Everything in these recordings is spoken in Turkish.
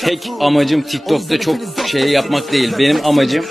Tek amacım TikTok'ta çok şey yapmak değil. Benim amacım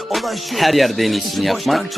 her yerde en iyisini yapmak. Onu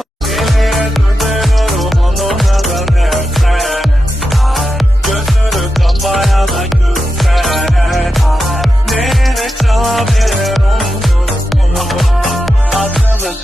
Adını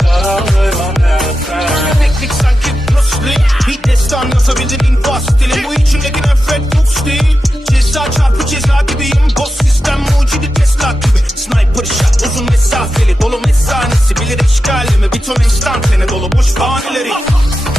mesafeli Dolu mesanesi bilir işgalimi. Bir ton enstantane dolu boş bahaneleri.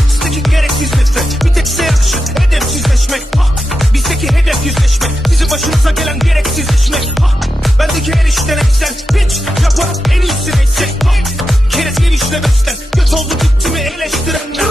Bizdeki gereksiz nefret Bir tek size yakışır edepsizleşmek Ah, Bizdeki hedef yüzleşmek Sizi başınıza gelen gereksizleşmek. Ah, Bendeki her işten eksen Hiç yaparım en iyisi neyse. Ah, Kerez bir işle beslen Göt oldu gitti mi eleştirenler.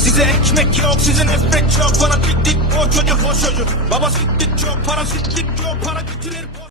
Size ekmek yok size nefret yok. Bana dik o çocuk o çocuk. Babası